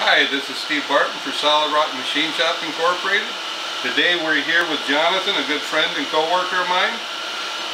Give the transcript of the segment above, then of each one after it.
Hi, this is Steve Barton for Solid Rock Machine Shop Incorporated. Today we're here with Jonathan, a good friend and co-worker of mine.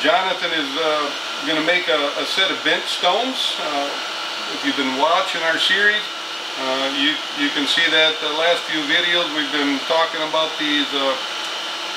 Jonathan is uh, going to make a, a, set of bench stones. Uh, if you've been watching our series, uh, you, you can see that the last few videos we've been talking about these uh,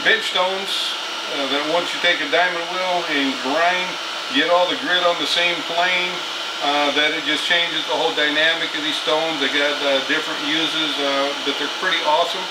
bench stones uh, that once you take a diamond wheel and grind, get all the grit on the same plane, uh, that it just changes the whole dynamic of these stones. They got uh, different uses, uh, but they're pretty awesome.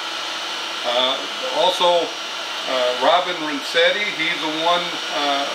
Uh, also, uh, Robin Renzetti, he's the one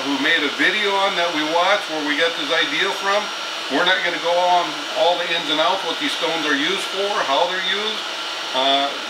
who made a video on that we watched where we got this idea from. We're not going to go on all the ins and outs, what these stones are used for, how they're used.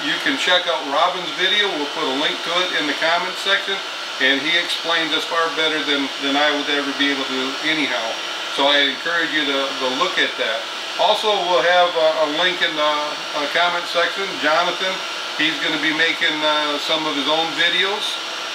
you can check out Robin's video. We'll put a link to it in the comments section. And he explains this far better than, than I would ever be able to anyhow. So I encourage you to, to look at that. Also, we'll have a, a link in the uh, comment section. Jonathan, he's going to be making uh, some of his own videos.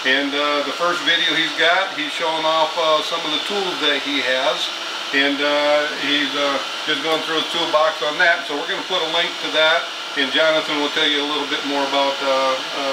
And uh, the first video he's got, he's showing off uh, some of the tools that he has. And uh, he's uh, just going through his toolbox on that. So we're going to put a link to that. And Jonathan will tell you a little bit more about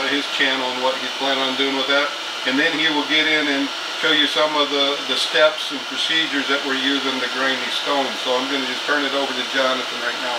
his channel and what he's planning on doing with that. And then he will get in and show you some of the, the steps and procedures that we're using to grind these stones. So I'm going to just turn it over to Jonathan right now.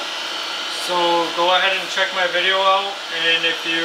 So go ahead and check my video out and if you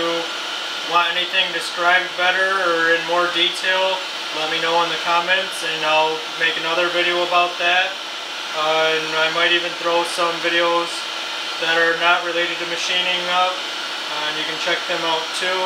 want anything described better or in more detail, let me know in the comments and I'll make another video about that. Uh, and I might even throw some videos that are not related to machining up uh, and you can check them out too.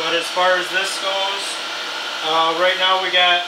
But as far as this goes, uh, right now we got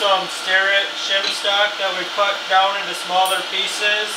some Starrett shim stock that we cut down into smaller pieces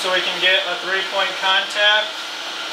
so we can get a three-point contact.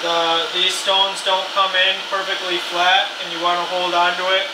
The, these stones don't come in perfectly flat and you want to hold onto it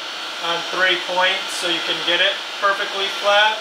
on three points so you can get it perfectly flat.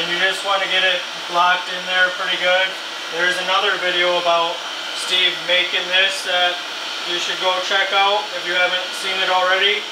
And you just want to get it blocked in there pretty good. There's another video about Steve making this that you should go check out if you haven't seen it already.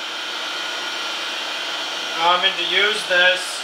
Um, and to use this,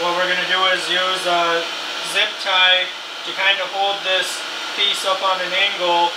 what we're going to do is use a zip tie to kind of hold this piece up on an angle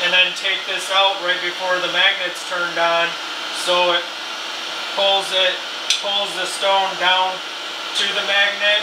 and then take this out right before the magnet's turned on so it pulls it pulls the stone down to the magnet.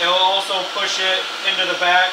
It'll also push it into the back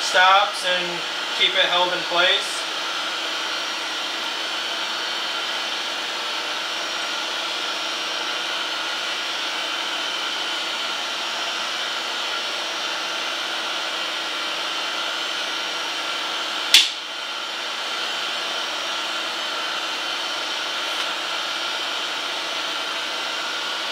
stops and keep it held in place.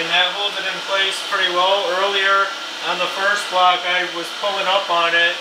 and that holds it in place pretty well. Earlier on the first block I was pulling up on it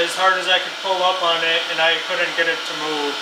as hard as I could pull up on it and I couldn't get it to move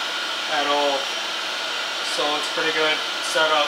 at all. So it's pretty good setup.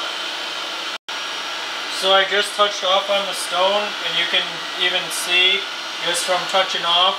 So I just touched off on the stone and you can even see just from touching off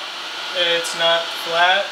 it's not flat.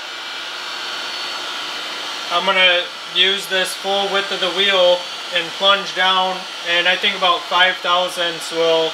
I'm going to use this full width of the wheel and plunge down and I think about 5 thousandths will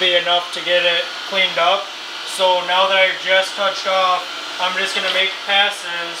be enough to get it cleaned up. So now that I just touched off, I'm just going to make passes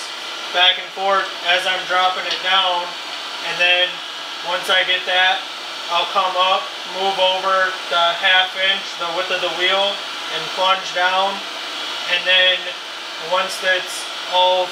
back and forth as I'm dropping it down and then once I get that I'll come up, move over the half inch, the width of the wheel and plunge down and then once that's all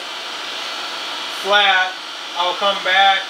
flat I'll come back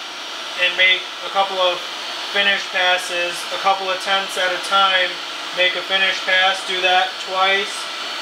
and make a couple of finish passes, a couple of tenths at a time, make a finish pass, do that twice,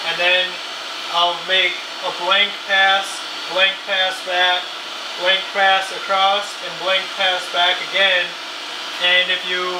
and then I'll make a blank pass, blank pass back, blank pass across, and blank pass back again. And if you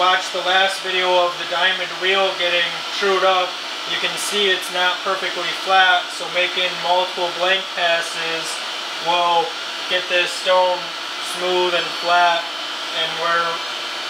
watch the last video of the diamond wheel getting trued up, you can see it's not perfectly flat, so making multiple blank passes will get this stone smooth and flat and where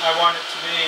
I want it to be.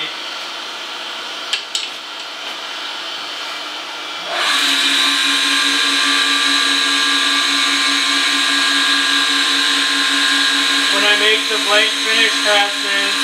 When I make the blank finish passes,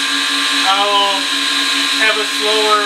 I'll have a slower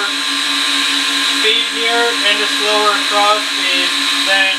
speed here and a slower cross speed than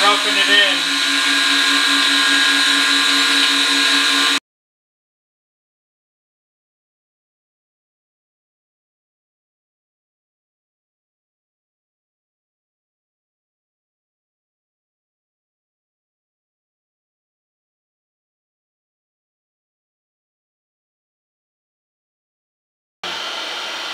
roughing it in.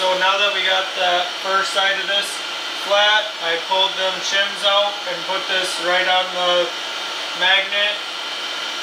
So now that we got the first side of this flat, I pulled them shims out and put this right on the magnet.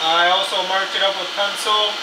I also marked it up with pencil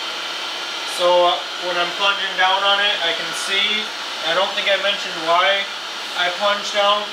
so when I'm plunging down on it I can see. I don't think I mentioned why I plunge down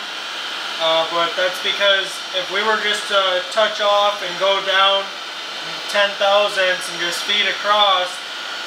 uh, but that's because if we were just to touch off and go down 10 thousandths and just feed across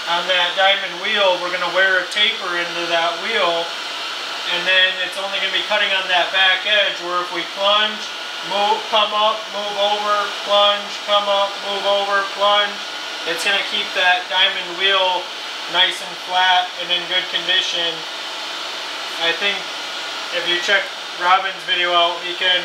on that diamond wheel, we're going to wear a into that wheel and then it's only going to be cutting on that back edge where if we plunge, move, come up, move over, plunge, come up, move over, plunge, it's going to keep that diamond wheel nice and flat and in good condition. I think if you check Robin's video out, he can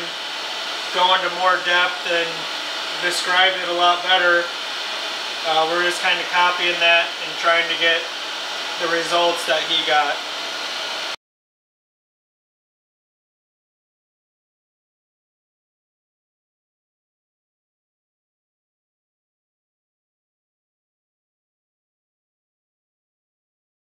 go into more depth and describe it a lot better. Uh, we're just kind of copying that and trying to get the results that he got.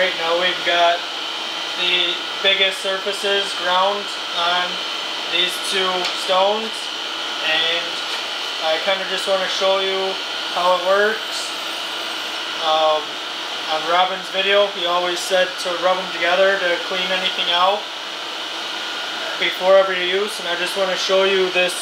Alright, now we've got the biggest surfaces ground on these two stones and I kind of just want to show you how it works. Um, on Robin's video, he always said to rub them together to clean anything out before every use and I just want to show you this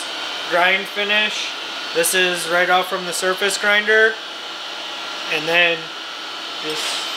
grind finish. This is right off from the surface grinder and then just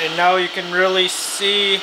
and now you can really see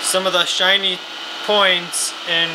some of the shiny points and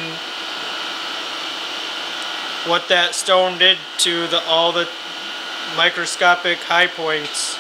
what that stone did to the all the microscopic high points.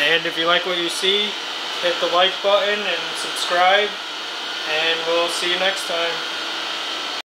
And if you like what you see, hit the like button and subscribe and we'll see you next time.